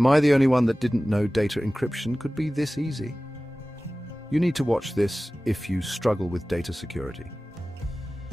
Am I the only one that didn't know data encryption could be this easy? You need to watch this if you struggle with data security.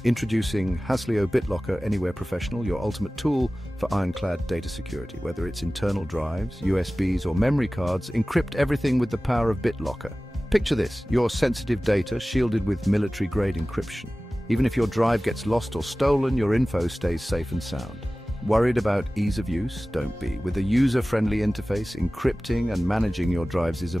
Introducing Hasleo BitLocker Anywhere Professional, your ultimate tool for ironclad data security. Whether it's internal drives, USBs or memory cards, encrypt everything with the power of BitLocker. Picture this, your sensitive data shielded with military-grade encryption. Even if your drive gets lost or stolen, your info stays safe and sound. Worried about ease of use? Don't be. With a user-friendly interface, encrypting and managing your drives is a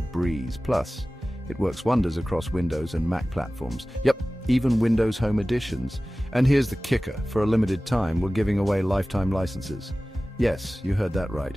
breeze. Plus, it works wonders across Windows and Mac platforms. Yep, even Windows Home Editions. And here's the kicker. For a limited time, we're giving away lifetime licenses. Yes, you heard that right.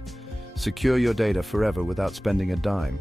Secure your data forever without spending a dime.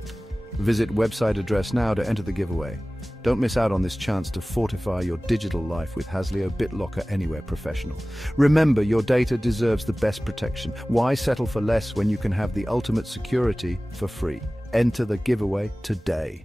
Visit website address now to enter the giveaway. Don't miss out on this chance to fortify your digital life with Hasleo BitLocker Anywhere Professional. Remember, your data deserves the best protection. Why settle for less when you can have the ultimate security for free? Enter the giveaway today.